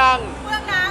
ดังเมืองดัง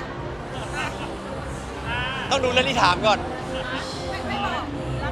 ต้องดูเรื่องที่ถามก่อน ไม่ไม่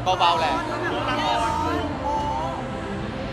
บอกเบาๆแหละ ละครโอ้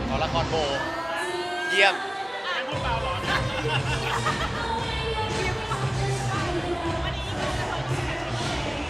ขอละครโบ เยี่ยม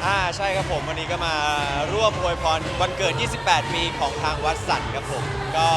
อ่าใช่ครับผมวันนี้ก็มาร่วมอวยพรวันเกิด 28 ปีของทางวัดสันครับผม ก็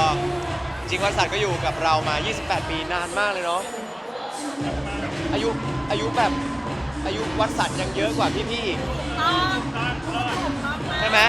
จริงวัดสันก็อยู่กับเรามา 28 ปีนานมากเลยเนาะอายุ อายุแบบอายุวัดสันยังเยอะกว่าพี่ๆอีกต้องถูกต้องมากใช่ไหม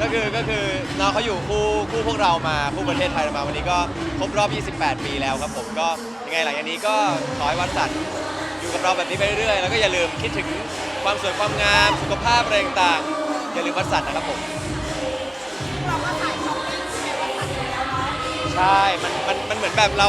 ก็คือก็คือน้องเขาอยู่คู่คู่พวกเรามาคู่ประเทศไทยมาวันนี้ก็ครบรอบ 28 ปีแล้วครับผมก็ยังไงหลังจากนี้ก็ขอให้วัดสันอยู่กับเราแบบนี้ไปเรื่อยๆ แล้วก็อย่าลืมคิดถึงความสวยความงามสุขภาพอะไรต่างๆอย่าลืมวัดสันนะครับผมเราก็ถ่ายช้อปปิ้งในวันสัตว์อยู่แล้วเนาะใช่มันมันมันเหมือนแบบเรา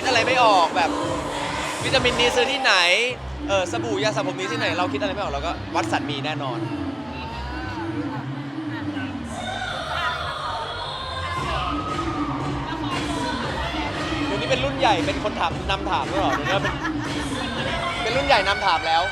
คิดอะไรไม่ออกแบบ วิตามินนี้ซื้อที่ไหนเออสบู่ยาสระผมนี้ที่ไหน เราคิดอะไรไม่ออกเราก็วัดสันมีแน่นอน เดี๋ยวนี้เป็นรุ่นใหญ่เป็นคนถามนำถามด้วยเหรอเดี๋ยวนี้เป็นเป็นรุ่นใหญ่นำถามแล้ว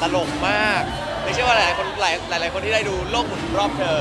ตลกมาก ไม่ใช่ว่าหลายๆคนหลายหลายหลายคนที่ได้ดูโลกหมุนรอบเธอ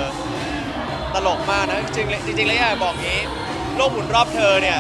ตลกมากนะจริงๆจริงๆแล้วอยากบอกงี้โลกหมุนรอบเธอเนี่ย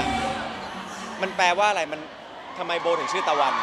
มันแปลว่าอะไรมันทำไมโบถึงชื่อตะวัน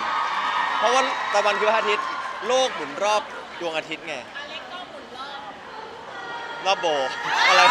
เพราะว่าตะวันคือพระอาทิตย์โลกหมุนรอบดวงอาทิตย์ไงรอบโบอะไร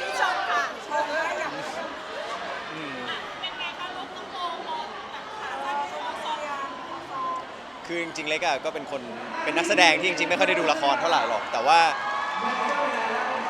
นี่ชมค่ะชมเลยอย่างอืมเออคือจริงๆเล็กอะก็เป็นคนเป็นนักแสดงที่จริงๆไม่ค่อยได้ดูละครเท่าไหร่หรอก แต่ว่า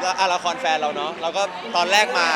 ละอะละครแฟนเราเนาะเราก็ตอนแรกมา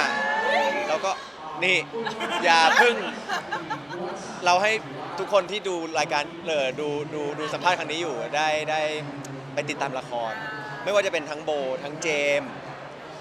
เราก็นี่อย่าพึ่ง เราให้ทุกคนที่ดูรายการเออดูดูดูสัมภาษณ์ครั้งนี้อยู่ได้ได้ไปติดตามละคร ไม่ว่าจะเป็นทั้งโบ ทั้งเจมส์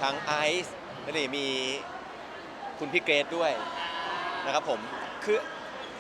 ทั้งไอซ์แล้วนี่มีคุณพี่เกรดด้วยนะครับผมคือ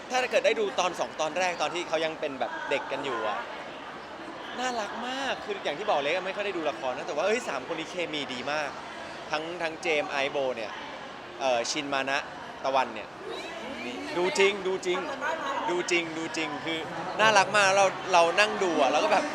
ถ้าเกิดได้ดูตอนสองตอนแรกตอนที่เขายังเป็นแบบเด็กกันอยู่อะ น่ารักมาก คืออย่างที่บอกเล็กไม่ค่อยได้ดูละครนะ แต่ว่าเอ้ยสามคนนี้เคมีดีมาก ทั้งทั้งเจมส์ไอโบเนี่ยเอ่อชินมานะตะวันเนี่ย ดูจริงดูจริง ดูจริงดูจริงคือน่ารักมากเราเรานั่งดูอะเราก็แบบ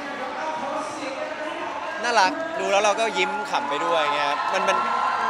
น่ารักดูแล้วเราก็ยิ้มขำไปด้วยเงี้ยครับมันมัน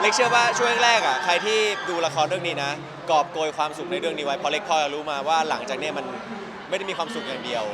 เล็กเชื่อว่าช่วงแรกอะใครที่ดูละครเรื่องนี้นะกอบโกยความสุขในเรื่องนี้ไว้เพอเล็กพอจะรู้มาว่าหลังจากเนี้ยมันไม่ได้มีความสุขอย่างเดียว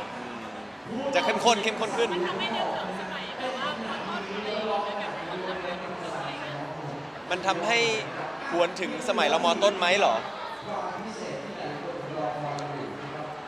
จะเข้มข้นเข้มข้นขึ้น มันทำให้หวนถึงสมัยเรามอต้นไหมเหรอ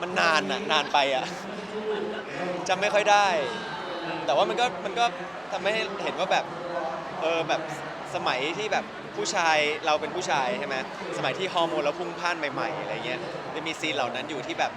มันนานอะนานไปอะจำไม่ค่อยได้ แต่ว่ามันก็มันก็ทำให้เห็นว่าแบบเออแบบสมัยที่แบบผู้ชายเราเป็นผู้ชายใช่ไหมสมัยที่ฮอร์โมนเราพุ่งพ่านใหม่ๆอะไรเงี้ยจะมีซีนเหล่านั้นอยู่ที่แบบ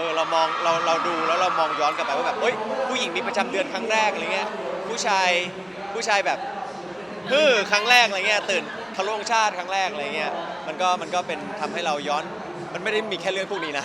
ออเรามองเราเราดูแล้วเรามองย้อนกลับไปว่าแบบเอ้ยผู้หญิงมีประจำเดือนครั้งแรกอะไรเงี้ยผู้ชายผู้ชายแบบฮือครั้งแรกอะไรเงี้ยตื่นทะลุงชาติครั้งแรกอะไรเงี้ยมันก็มันก็เป็นทำให้เราย้อน มันไม่ได้มีแค่เรื่องพวกนี้นะ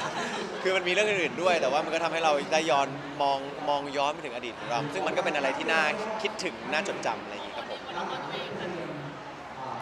คือมันมีเรื่องอื่นๆด้วย แต่ว่ามันก็ทำให้เราได้ย้อนมองมองย้อนไปถึงอดีตของเรา ซึ่งมันก็เป็นอะไรที่น่าคิดถึงน่าจดจำอะไรอย่างงี้ครับผม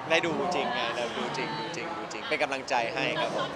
ได้ดูจริงไงเราดูจริงดูจริงดูจริงเป็นกำลังใจให้ครับผม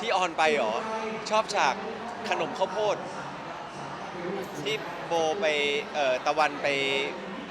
ที่ออนไปเหรอ ชอบฉากขนมข้าวโพด ที่โบไปเอ่อตะวันไป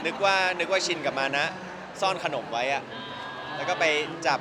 นึกว่านึกว่าชินกับมานะ ซ่อนขนมไว้อะแล้วก็ไปจับ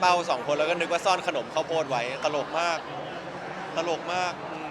เป้าสองคนแล้วก็นึกว่าซ่อนขนมข้าวโพดไว้ ตลกมาก ตลกมากอืม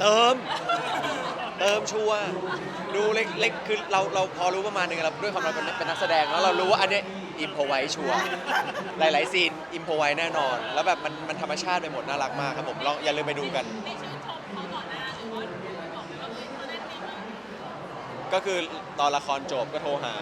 เติม เติม ชัวร์ดูเล็กเล็กคือเราเราพอรู้ประมาณหนึงเราด้วยความเราเป็นเป็นนักแสดงแล้วเรารู้ว่าอันเนี้ยอิมพอไว้ชัวร์หลายๆซีนอิมพอไว้แน่นอน แล้วแบบมันมันธรรมชาติไปหมดน่ารักมากครับผมลองอย่าลืมไปดูกันก็คือตอนละครจบก็โทรหา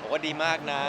บอกว่าดีมากนะ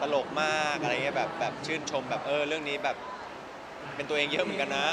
ตลกมากอะไรเงี้ยแบบแบบชื่นชมแบบเออเรื่องนี้แบบเป็นตัวเองเยอะเหมือนกันนะ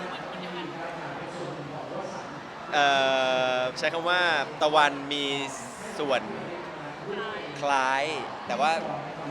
เอ่อใช้คำว่าตะวันมีส่วนคล้าย แต่ว่า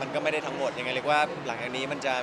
มันก็ไม่ได้ทั้งหมดยังไงเรียกว่าหลังจากนี้มันจะ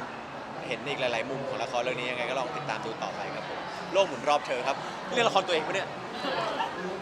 เห็นอีกหลาย ๆ มุมของละครเรื่องนี้ยังไงก็ลองติดตามดูต่อไปครับผมโลกหมุนรอบเธอครับเรื่องละครตัวเองปะเนี่ย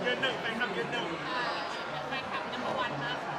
ยืนหนึ่งเป็นคำยืนหนึ่งแฟนคลับนัมเบอร์วันมากอ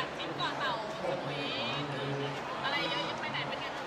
ะทริปก่อนเต่าสมุยอะไรเยอะแยะไปไหนเป็นไงบ้าง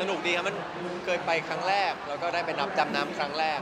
สนุกดีครับมันเคยไปครั้งแรก แล้วก็ได้ไปนับดำน้ำครั้งแรก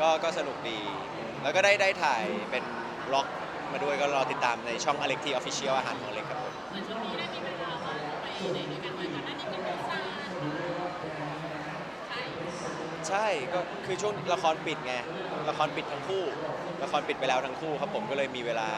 ก็ก็สนุกดี แล้วก็ได้ได้ถ่ายเป็นบล็อกมาด้วยก็รอติดตามในช่อง Alex T Official อาหารของเล็กครับผมเหมือนช่วงนี้ได้มีเวลาว่างไปไหนด้วยกันไหมก่อนหน้านี้ก็มีซานใช่ใช่ก็คือช่วงละครปิดไงละครปิดทั้งคู่ ละครปิดไปแล้วทั้งคู่ครับผมก็เลยมีเวลา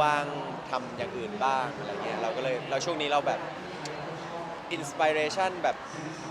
ว่างทำอย่างอื่นบ้างอะไรเงี้ยเราก็เลยเราช่วงนี้เราแบบ อินสปิเรชันแบบ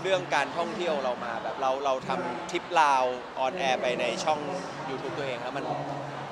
เรื่องการท่องเที่ยวเรามาแบบเราเราทำทริปลาวออนแอร์ไปในช่อง YouTube ตัวเองแล้วมัน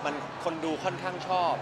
มันคนดูค่อนข้างชอบ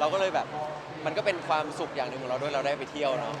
เราก็เลยแบบมันก็เป็นความสุขอย่างหนึ่งของเราด้วยเราได้ไปเที่ยวเนาะ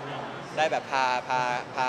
ได้แบบพาพาพา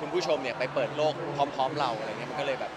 คุณผู้ชมเนี่ยไปเปิดโลกพร้อม ๆ เราอะไรเงี้ยมันก็เลยแบบ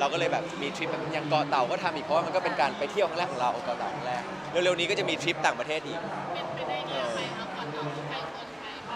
เราก็เลยแบบมีทริปแบบอย่างเกาะเต่าก็ทำอีกเพราะว่ามันก็เป็นการไปเที่ยวครั้งแรกของเราเกาะเต่าครั้งแรกเร็วๆนี้ก็จะมีทริปต่างประเทศอีก เป็นไปได้เนี่ยไปเอาก่อนเต่าใครคนใครไป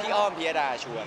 พี่อ้อมพิยดาชวน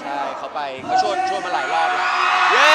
ใช่เขาไปเขาชวนชวนมาหลายรอบแล้วเย้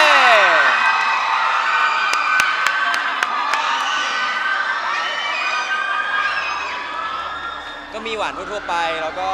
ก็มีหวานทั่วๆไปแล้วก็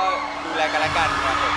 ดูแลกันและกันครับผม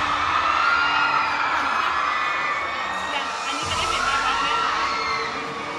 อย่างอันนี้จะได้เห็นไหมคะ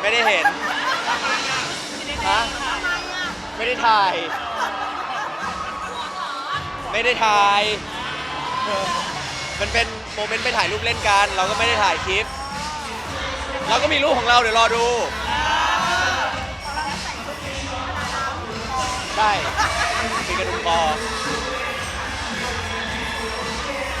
ไม่ได้เห็น ฮะ ไม่ได้ถ่าย ไม่ได้ถ่าย มันเป็นโมเมนต์ไปถ่ายรูปเล่นกัน เราก็ไม่ได้ถ่ายคลิป เราก็มีรูปของเราเดี๋ยวรอดูใช่มีกระดูกคอ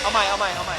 เอาใหม่ เอาใหม่ เอาใหม่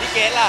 พี่เกดล่ะ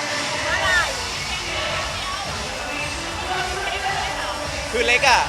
คือเล็กอะ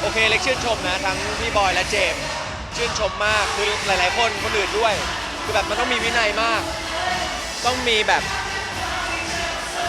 โอเคเล็กชื่นชมนะ ทั้งพี่บอยและเจมส์ชื่นชมมากคือหลาย ๆ คนคนอื่นด้วย คือแบบมันต้องมีวินัยมาก ต้องมีแบบ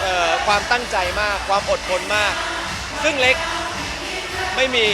เอ่อความตั้งใจมากความอดทนมาก ซึ่งเล็กไม่มี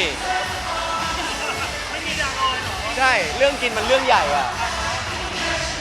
ไม่มีดาวลอยเหรอใช่เรื่องกินมันเรื่องใหญ่อะ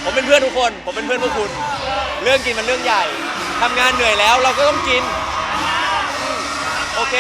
ผมเป็นเพื่อนทุกคน ผมเป็นเพื่อนพวกคุณ เรื่องกินมันเรื่องใหญ่ทำงานเหนื่อยแล้วเราก็ต้องกินอืมโอเค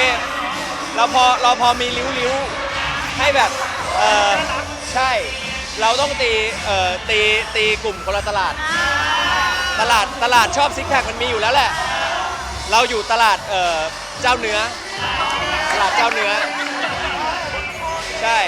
เราพอเราพอมีริ้วริ้วๆให้แบบเออใช่ เราต้องตีเอ่อตีตีกลุ่มคนละตลาด ตลาดตลาดชอบซิกแพคมันมีอยู่แล้วแหละ เราอยู่ตลาดเอ่อเจ้าเนื้อ ตลาดเจ้าเนื้อ ใช่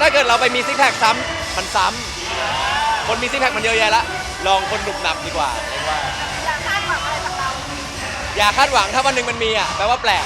ถ้าเกิดเราไปมีซิกแพคซ้ำมันซ้ำคนมีซิกแพคมันเยอะแยะละลองคนหนุบหนับดีกว่าเรียกว่าคาดหวังอะไรจากเราอย่าคาดหวังถ้าวันหนึ่งมันมีอะแปลว่าแปลก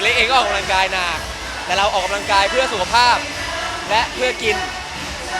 คือเล็กเองก็ออกกำลังกายหนักแต่เราออกกำลังกายเพื่อสุขภาพ และเพื่อกิน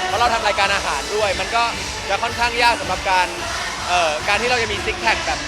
เพราะเราทำรายการอาหารด้วย มันก็จะค่อนข้างยากสำหรับการเอ่อการที่เราจะมีซิกแพคแบบ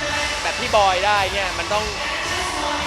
แบบพี่บอยได้เนี่ยมันต้อง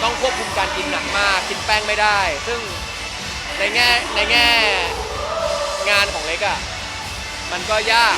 ต้องควบคุมการกินหนักมากกินแป้งไม่ได้ ซึ่งในแง่ในแง่งานของเล็กอะ่ะมันก็ยาก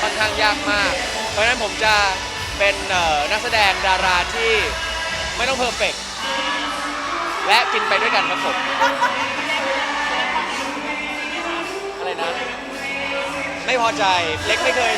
ค่อนข้างยากมาก เพราะฉะนั้นผมจะเป็นเอ่อนักแสดงดาราที่ไม่ต้องเพอร์เฟกต์ และกินไปด้วยกันครับผมอะไรนะ ไม่พอใจเล็กไม่เคย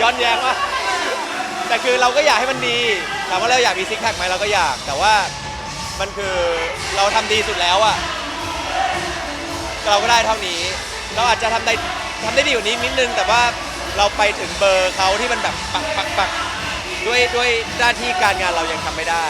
ย้อนแย้งว่าแต่คือเราก็อยากให้มันดีถามว่าเราอยากมีซิกแพคไหมเราก็อยาก แต่ว่ามันคือเราทำดีสุดแล้วอะเราก็ได้เท่านี้ เราอาจจะทำได้ทำได้ดีกว่านี้นิดนึง แต่ว่าเราไปถึงเบอร์เขาที่มันแบบปักปักปักด้วยด้วยหน้าที่การงานเรายังทำไม่ได้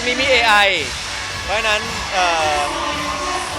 คนี้มี AI เพราะฉะนั้นเอ่อ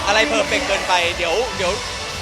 อะไรเพอร์เฟกเกินไปเดี๋ยวเดี๋ยว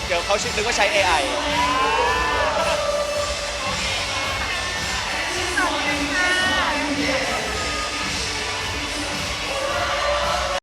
เดี๋ยวเขานึกว่าใช้ AI